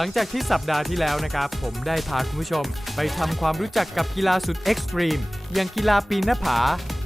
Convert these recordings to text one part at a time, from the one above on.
หลังจากที่สัปดาห์ที่แล้วนะครับ ผมได้พาคุณผู้ชม ไปทำความรู้จักกับกีฬาสุดเอ็กซ์ตรีมอย่างกีฬาปีนหน้าผา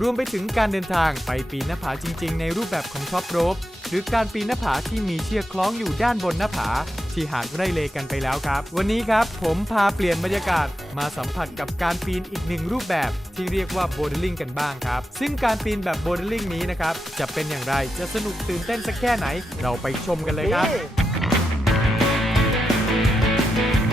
รวมไปถึงการเดินทางไปปีนหน้าผาจริง ๆ ในรูปแบบของท็อปโรปหรือการปีนหน้าผาที่มีเชือกคล้องอยู่ด้านบนหน้าผา ที่หากไร่เลกันไปแล้วครับ วันนี้ครับผมพาเปลี่ยนบรรยากาศ มาสัมผัสกับการปีนอีกหนึ่งรูปแบบ ที่เรียกว่าโบดลิงกันบ้างครับ ซึ่งการปีนแบบโบดลิงนี้นะครับจะเป็นอย่างไรจะสนุกตื่นเต้นสักแค่ไหน เราไปชมกันเลยครับ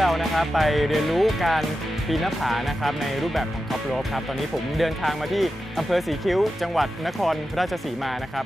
เรานะครับไปเรียนรู้การปีนหน้าผานะครับในรูปแบบของท็อปโรปครับตอนนี้ผมเดินทางมาที่อำเภอสีคิ้ว จังหวัดนครราชสีมานะครับ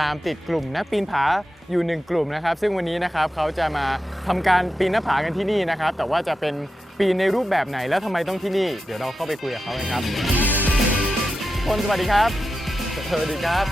ตามติดกลุ่มนักปีนผาอยู่หนึ่งกลุ่มนะครับ ซึ่งวันนี้นะครับเขาจะมาทำการปีนหน้าผากันที่นี่นะครับ แต่ว่าจะเป็นปีนในรูปแบบไหนแล้วทำไมต้องที่นี่ เดี๋ยวเราเข้าไปคุยกับเขากันครับคนสวัสดีครับสวัสดีครับ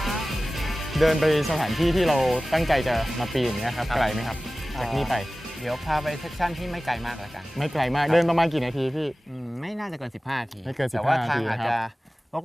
เดินไปสถานที่ที่เราตั้งใจจะมาปีนอย่างเงี้ยครับครับไกลไหมครับจากนี่ไป เดี๋ยวพาไปเซสชั่นที่ไม่ไกลมากแล้วกัน ไม่ไกลมากครับเดินประมาณกี่นาทีพี่ อืมไม่น่าจะเกิน 15นาทีไม่เกินแต่ว่า15ทางนาทีอาจครับจะ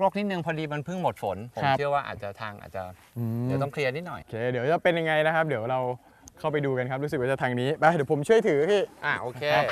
รกๆนิดนึงพอดีมันเพิ่งหมดฝน ผมครับเชื่อว่าอาจจะทางอาจจะอืมเดี๋ยวต้องเคลียร์นิดหน่อยโอเคเดี๋ยวจะเป็นยังไงนะครับ เดี๋ยวเราเข้าไปดูกันครับรู้สึกว่าจะทางนี้ไปเดี๋ยวผมช่วยถือพี่อะโอเคครับ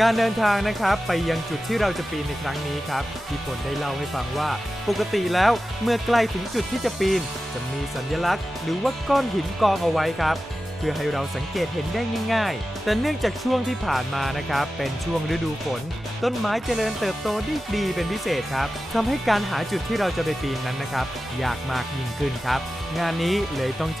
การเดินทางนะครับไปยังจุดที่เราจะปีนในครั้งนี้ครับพี่พลได้เล่าให้ฟังว่า ปกติแล้วเมื่อใกล้ถึงจุดที่จะปีน จะมีสัญลักษณ์ หรือว่าก้อนหินกองเอาไว้ครับ เพื่อให้เราสังเกตเห็นได้ง่าย ๆ แต่เนื่องจากช่วงที่ผ่านมานะครับ เป็นช่วงฤดูฝน ต้นไม้เจริญเติบโตได้ดีเป็นพิเศษครับทำให้การหาจุดที่เราจะไปปีนนั้นนะครับ ยากมากยิ่งขึ้นครับ งานนี้เลยต้องใ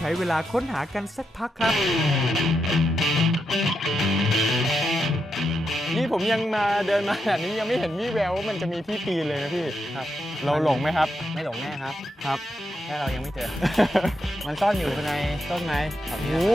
ช้เวลาค้นหากันสักพักครับ นี่ผมยังมาเดินมาขนาดนี้ยังไม่เห็นวี่แววว่ามันจะมีที่ปีนเลยนะพี่ ครับ เราหลงไหมครับ ไม่หลงแน่ครับ ครับ แค่เรายังไม่เจอ มันซ่อนอยู่ภายในต้นไม้แบบนี้โอ้นะโห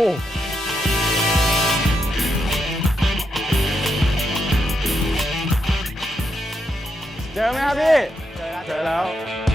เจอไหมครับพี่ เจอแล้ว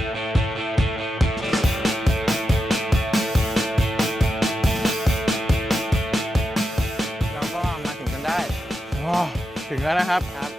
ถึงแล้วนะครับครับ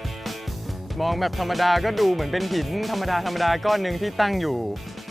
มองแบบธรรมดาก็ดูเหมือนเป็นหินธรรมดาธรรมดาก้อนหนึ่งที่ตั้งอยู่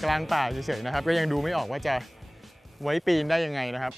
กลางป่าเฉยๆนะครับ ก็ยังดูไม่ออกว่าจะไว้ปีนได้ยังไงนะครับ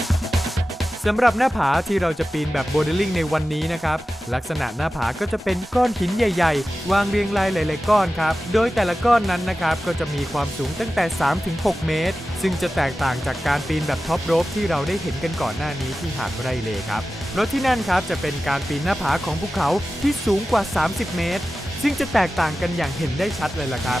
สำหรับหน้าผาที่เราจะปีนแบบโบเดลลิ่งในวันนี้นะครับ ลักษณะหน้าผาก็จะเป็นก้อนหินใหญ่ๆ วางเรียงรายหลายๆก้อนครับ โดยแต่ละก้อนนั้นนะครับ ก็จะมีความสูงตั้งแต่ 3-6 เมตร ซึ่งจะแตกต่างจากการปีนแบบท็อปโรปที่เราได้เห็นกันก่อนหน้านี้ที่หาดไรเลครับรถที่นั่นครับจะเป็นการปีนหน้าผาของภูเขาที่สูงกว่า 30 เมตร ซึ่งจะแตกต่างกันอย่างเห็นได้ชัดเลยล่ะครับ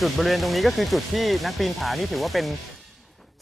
จุดบริเวณตรงนี้ก็คือจุดที่นักปีนผานี่ถือว่าเป็น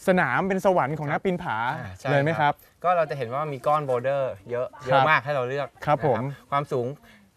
สนามเป็นสวรรค์ของนักปีนผาอ่าใช่เลยไหมครับ ก็เราจะเห็นว่ามีก้อนโบลเดอร์เยอะเยครัอะบมากให้เราเลือกครับผม นะความสูง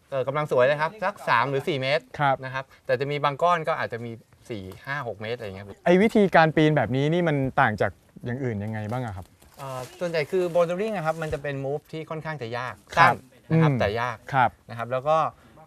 เอ่อกำลังสวยเลยครับสัก 3 หรือ 4 เมตรครับนะครับแต่จะมีบางก้อนก็อาจจะมี 4 5 6 เมตรอะไรอย่างเงี้ยไอ้วิธีการปีนแบบนี้นี่มันต่างจากอย่างอื่นยังไงบ้างอะครับ เอ่อส่วนใหญ่คือโบว์ดริงนะครับมันจะเป็นมูฟที่ค่อนข้างจะยากครัสั้บนนะครับอืม แต่ยากครับนะครับแล้วก็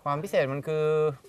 ความพิเศษมันคือ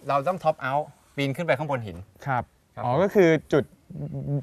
เราต้องท็อปเอาท์ปีนขึ้นไปข้างบนหิน ครับครับอ๋อก็คือจุด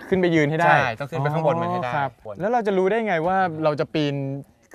ขึ้นไปยืนให้ได้ใช่ต้องขึ้นไปข้างบนมันให้ได้ครับบนแล้วเราจะรู้ได้ไงว่าเราจะปีน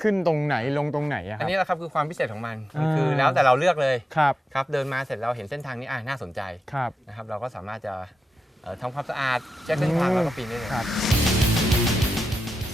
ขึ้นตรงไหนลงตรงไหนอะคอัรันบนี้แหละครับคือความพิเศษของมันมันอ่าคือแล้วแต่เราเลือกเลยครับครับเดินมาเสร็จเราเห็นเส้นทางนี้อะน่าสนใจครับนะครับ เราก็สามารถจะเอ่อทำความสะอาดเช็คเส้นทางแล้วก็ปีนได้เลยครับ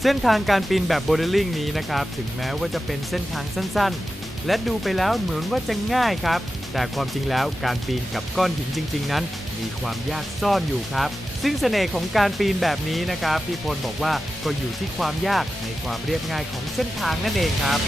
เส้นทางการปีนแบบโบเดลลิ่งนี้นะครับ ถึงแม้ว่าจะเป็นเส้นทางสั้นๆ และดูไปแล้วเหมือนว่าจะง่ายครับ แต่ความจริงแล้วการปีนกับก้อนหินจริง ๆ นั้น มีความยากซ่อนอยู่ครับ ซึ่งเสน่ห์ของการปีนแบบนี้นะครับพี่พลบอกว่าก็อยู่ที่ความยากในความเรียบง่ายของเส้นทางนั่นเองครับ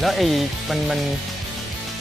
แล้วไอ้มันมัน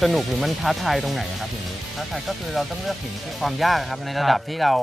สนุกหรือมันท้าทายตรงไหนครับอย่างนี้ ท้าทายก็คือเราต้องเลือกหินที่ความยากครับในระดับครับที่เรา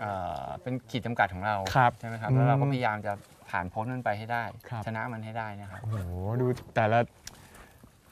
เอ่อเป็นขีดจำกัดของเราครับใช่ไหมครับอืมแล้วเราก็พยายามจะผ่านพ้นมันไปให้ได้ ครับ ชนะมันให้ได้นะครับโอ้โหดูแต่ละ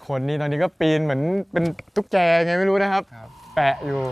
คนนี่ตอนนี้ก็ปีนเหมือนเป็นตุ๊กแกไงไม่รู้นะครับ ครับ แปะอยู่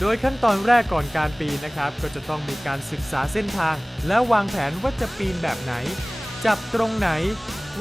โดยขั้นตอนแรกก่อนการปีนนะครับ ก็จะต้องมีการศึกษาเส้นทาง และวางแผนว่าจะปีนแบบไหน จับตรงไหน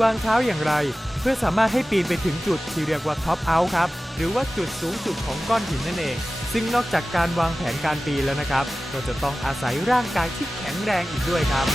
วางเท้าอย่างไร เพื่อสามารถให้ปีนไปถึงจุดที่เรียกว่าท็อปเอาท์ครับ หรือว่าจุดสูงสุดของก้อนหินนั่นเอง ซึ่งนอกจากการวางแผนการปีนแล้วนะครับ ก็จะต้องอาศัยร่างกายที่แข็งแรงอีกด้วยครับ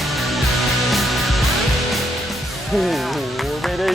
โอ้โหไม่ได้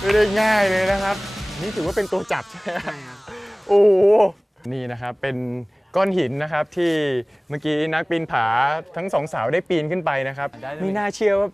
ไม่ได้ง่ายเลยนะครับ นี่ถือว่าเป็นตัวจับใช่ไหมครับโอ้โหนี่นะครับเป็นก้อนหินนะครับที่เมื่อกี้นักปีนผาทั้งสองสาวได้ปีนขึ้นไปนะครับได้เลย ไม่น่าเชื่อว่า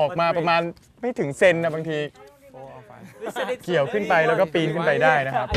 ออกมาประมาณไม่ถึงเซนนะบางทีเกี่ยวขึ้นไปแล้วก็ปีนขึ้นไปได้นะครับ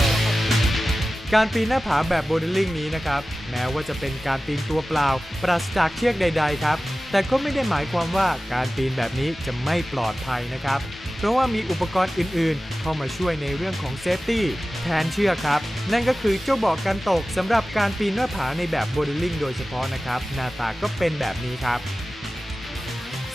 การปีนหน้าผาแบบโบเดลลิ่งนี้นะครับ แม้ว่าจะเป็นการปีนตัวเปล่า ปราศจากเชือกใด ๆ ครับ แต่ก็ไม่ได้หมายความว่าการปีนแบบนี้จะไม่ปลอดภัยนะครับ เพราะว่ามีอุปกรณ์อื่นๆ เข้ามาช่วยในเรื่องของเซฟตี้แทนเชือกครับ นั่นก็คือเจ้าเบอกกันตกสำหรับการปีนหน้าผาในแบบโบดลลิ่งโดยเฉพาะนะครับ หน้าตาก็เป็นแบบนี้ครับ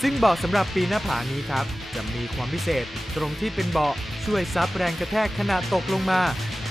ซึ่งเบาะสำหรับปีนหน้าผานี้ครับ จะมีความพิเศษ ตรงที่เป็นเบาะช่วยซับแรงกระแทกขณะตกลงมา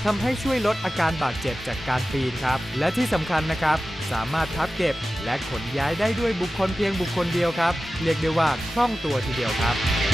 ทำให้ช่วยลดอาการบาดเจ็บจากการปีนครับ และที่สำคัญนะครับ สามารถพับเก็บ และขนย้ายได้ด้วยบุคคลเพียงบุคคลเดียวครับ เรียกได้ว่าคล่องตัวทีเดียวครับ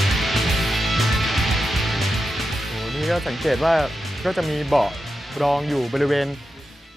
นี้ก็สังเกตว่าก็จะมีเบาะรองอยู่บริเวณ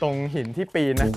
ตรงหินที่ปีนนะ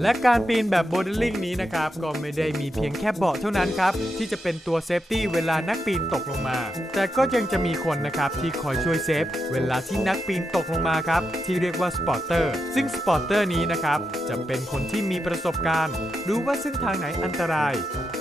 และการปีนแบบโบเดลลิ่งนี้นะครับ ก็ไม่ได้มีเพียงแค่เบาะเท่านั้นครับ ที่จะเป็นตัวเซฟตี้เวลานักปีนตกลงมา แต่ก็ยังจะมีคนนะครับ ที่คอยช่วยเซฟ เวลาที่นักปีนตกลงมาครับ ที่เรียกว่าสปอร์เตอร์ซึ่งสปอร์เตอร์นี้นะครับ จะเป็นคนที่มีประสบการณ์ รู้ว่าเส้นทางไหนอันตราย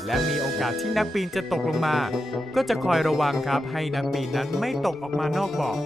และมีโอกาสที่นักปีนจะตกลงมา ก็จะคอยระวังครับ ให้นักปีนนั้นไม่ตกออกมานอกเบาะ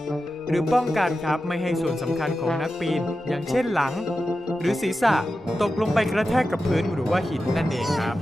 หรือป้องกันครับไม่ให้ส่วนสำคัญของนักปีน อย่างเช่นหลัง หรือศีรษะตกลงไปกระแทกกับพื้นหรือว่าหินนั่นเองครับ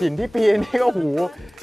หินที่ปีนนี่ก็โอ้โห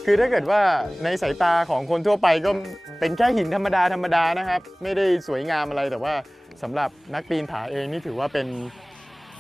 คือถ้าเกิดว่าในสายตาของคนทั่วไปก็เป็นแค่หินธรรมดาธรรมดานะครับ ไม่ได้สวยงามอะไรแต่ว่าสำหรับนักปีนผาเองนี่ถือว่าเป็น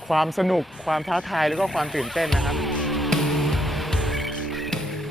ความสนุกความท้าทายแล้วก็ความตื่นเต้นนะครับ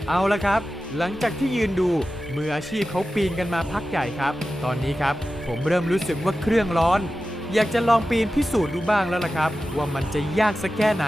เอาละครับ หลังจากที่ยืนดูมืออาชีพเขาปีนกันมาพักใหญ่ครับ ตอนนี้ครับ ผมเริ่มรู้สึกว่าเครื่องร้อน อยากจะลองปีนพิสูจน์ดูบ้างแล้วล่ะครับ ว่ามันจะยากสักแค่ไหน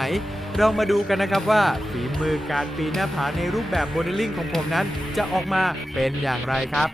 เรามาดูกันนะครับว่าฝีมือการปีนหน้าผาในรูปแบบโมเดลลิ่งของผมนั้น จะออกมาเป็นอย่างไรครับ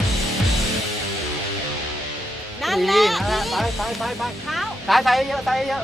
นั่นแหละไปไปไปไปเท้าสายสายเยอะสายเยอะ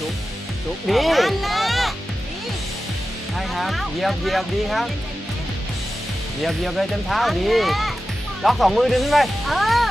จุกจุกดีนั่นแหละดีใช่ครับเหยียบเหยียบดีครับเหยียบเหยียบเลยเต็มเท้านั่นดีแหละล็อกสองมือดึงขึ้นไปเออ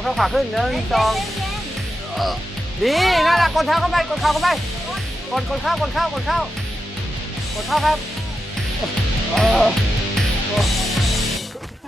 กเข้าขวาขึ้นหนึ่งเย็นสองเย็นเย็นดีนั่นแหละกดเท้าเข้าไปกดเท้าเข้าไปกดกดเข้ากดเข้ากดเข้ากดเข้าครับ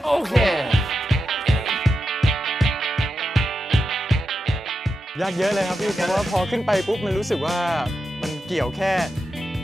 โอเค ยากเยอะเลยครับพี่เพราะว่าพอขึ้นไปปุ๊บมันรู้สึกว่ามันเกี่ยวแค่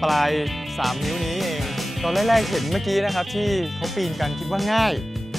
ปลาย 3 นิ้วนี้เอง ตอนแรกๆเห็นเมื่อกี้นะครับที่เขาปีนกันคิดว่าง่าย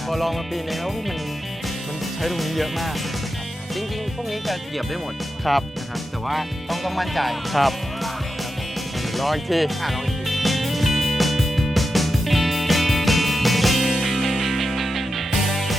พอลองมาปีนเองแล้วมันมัน ใช้ตรงนี้เยอะมากจริงๆ พวกนี้จะเหยียบได้หมดครับนะครับ แต่ว่าต้องต้องมั่นใจครับรออีกทีอ่าลองอีกที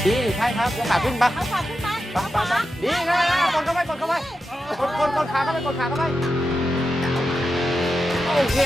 ดีใช่ครับยกขาขึ้นปะเอาขวาขึ้นไปปะปะปะดีนะกดเข้าไปกดเข้าไปกดกดกดขาเข้าไปกดขาเข้าไปโอเค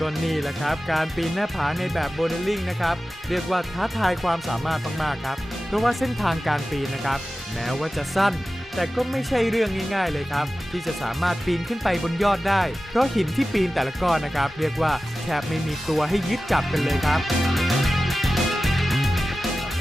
ก็นี่แหละครับ การปีนหน้าผาในแบบโบเดลลิ่งนะครับเรียกว่าท้าทายความสามารถมากๆครับ เพราะว่าเส้นทางการปีนนะครับ แม้ว่าจะสั้น แต่ก็ไม่ใช่เรื่องง่าย ๆ เลยครับ ที่จะสามารถปีนขึ้นไปบนยอดได้ เพราะหินที่ปีนแต่ละก้อนนะครับ เรียกว่าแทบไม่มีตัวให้ยึดจับกันเลยครับ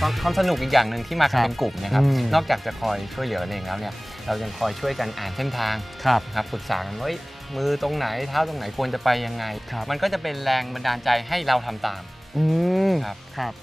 ความความสนุกอีกอย่างหนึ่งที่มากันเป็นกลุ่มนะครับอืมนอกจากจะคอยช่วยเหลือกันเองแล้วเนี่ยเรายังคอยช่วยกันอ่านเส้นทางครับนะครับปรึกษากันว่าเอ้ยมือตรงไหนเท้าตรงไหนควรจะไปยังไงครับมันก็จะเป็นแรงบันดาลใจให้เราทำตามอืมครับครับ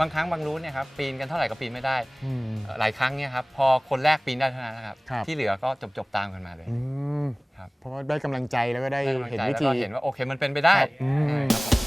บางครั้งบางรูทเนี่ยครับปีนกันเท่าไหร่ก็ปีนไม่ได้อืมเอ่อหลายครั้งเนี่ยครับพอคนแรกปีนได้เท่านั้นนะครับครับที่เหลือก็จบจบๆตามกันมาเลยอืมครับเพราะว่าได้กำลังใจแล้วก็ได้ได้กำลังเห็นใจวิแล้วธีก็เห็นว่าโอเคมันเป็นไปได้ครับอืมครับผม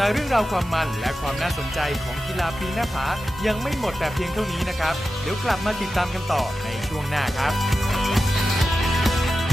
แต่เรื่องราวความมันและความน่าสนใจของกีฬาปีนหน้าผายังไม่หมดแต่เพียงเท่านี้นะครับ เดี๋ยวกลับมาติดตามกันต่อในช่วงหน้าครับ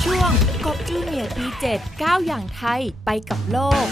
ช่วงกบจูเนียร์ปี7 9อย่างไทยไปกับโลก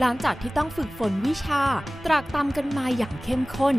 หลังจากที่ต้องฝึกฝนวิชา ตรากตำกันมาอย่างเข้มข้น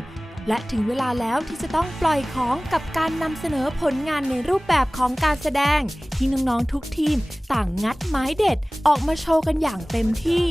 และถึงเวลาแล้วที่จะต้องปล่อยของกับการนำเสนอผลงานในรูปแบบของการแสดง ที่น้องๆทุกทีมต่างงัดไม้เด็ดออกมาโชว์กันอย่างเต็มที่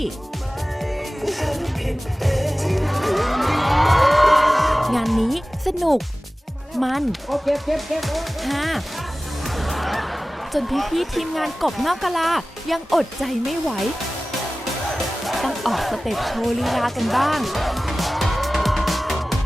งานนี้สนุก มันฮาจนพี่ๆทีมงานกบนอกกะลา ยังอดใจไม่ไหว ต้องออกสเต็ปโชว์ลีลากันบ้าง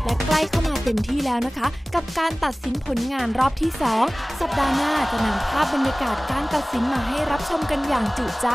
และใกล้เข้ามาเต็มที่แล้วนะคะ กับการตัดสินผลงานรอบที่ 2 สัปดาห์หน้าจะนำภาพบรรยากาศการตัดสินมาให้รับชมกันอย่างจุใจ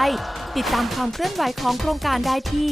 ติดตามความเคลื่อนไหวของโครงการได้ที่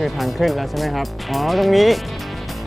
คือทางขึ้นแล้วใช่ไหมครับ อ๋อ ตรงนี้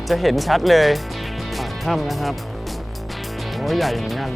จะเห็นชัดเลยปากถ้ำนะครับ โอ้ใหญ่เหมือนกัน